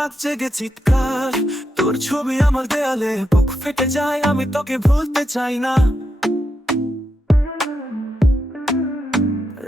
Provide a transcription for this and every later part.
রাত জেগে চিৎকার। তোর ছবি আমার দেয়ালে বুক ফেটে যায়, আমি তোকে ভুলতে চাই না।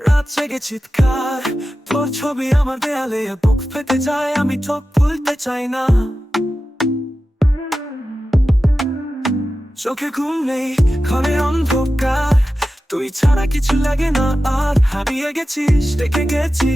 রাত জেগে চিৎকার, তোর ছবি আমার দেয়ালে বুক ফেটে যায়, আমি চোখ ভুলতে চাই না। চোখে ঘুম নেই, ঘরে অন্ধকার। তুই ছাড়া কিছু লাগে না, আর হারিয়ে গেছিস, রেখে গেছি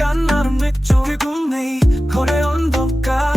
কান্নার মেঘ চোখে ঘুম নেই, ঘরে অন্ধকার।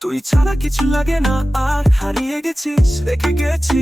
তুই ছাড়া কিছু লাগে না, আর হারিয়ে গেছিস, রেখে গেছি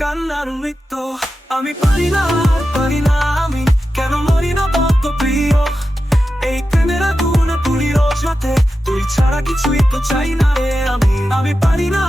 কান্নার আমি পারি না, আর পারি না আমি, কেন মরি না প্রিয়? এই পুরি রোজ তুই ছাড়া কিছুই তো চাই না রে আমি। আমি পারি না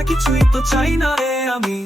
ছাড়া কিছুই তো চাই না রে আমি।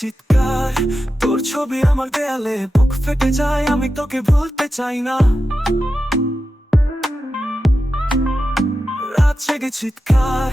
চিৎকার, তোর ছবি আমার দেয়ালে বুক ফেটে যায়, আমি তোকে ভুলতে চাই না। রাত জেগে চিৎকার,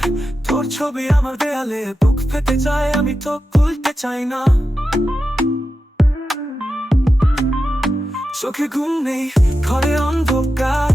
তোর ছবি আমার দেয়ালে বুক ফেটে যায়, আমি তো ভুলতে চাই না। চোখে ঘুম নেই, ঘরে অন্ধকার।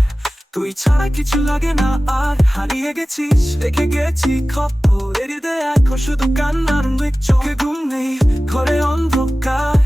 তুই ছাড়া কিছু লাগে না, আর হারিয়ে গেছিস, রেখে গেছি খবর এড়িয়ে এখন। শুধু কান্নার মৃগ চোখে ঘুম নেই, ঘরে অন্ধকার।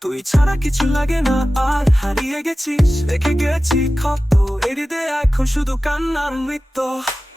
তুই ছাড়া কিছু লাগে না, আর হারিয়ে গেছিস, রেখে গেছি খবর এড়িয়ে এখন। শুধু কান্নার মৃত্য,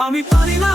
আমি পারি না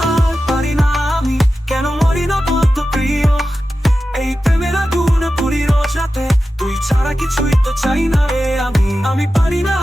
আমি পারি না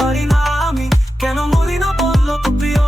পারি না আমি। কেন মরি না বলল তো প্রিয়?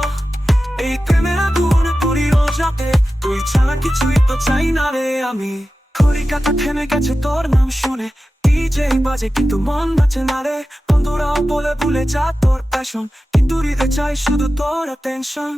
এই প্রেমের আগুনে পুরি রোজ রাতে তুই ছাড়া কিছুই তো চাই না রে আমি। ঘড়ি কাটা থেমে গেছে তোর নাম শুনে। ডিজে বাজে কিন্তু মন বাঁচে না রে। বন্ধুরাও বলে ভুলে যা তোর প্যাশন কিন্তু হৃদয় চাই শুধু তোর টেনশন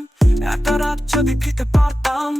একটা রাত যদি ফিতে পারতাম,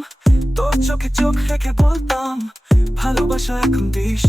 তোর চোখে চোখ রেখে বলতাম, ভালোবাসা এখন দিস।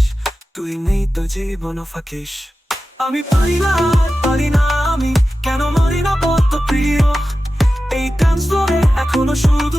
তুই নেই তো জীবন ফাঁকিস। আমি পারি না পারি না আমি। কেন মরি না বলতো প্রিয়? এই ডান্স এখনও শুধু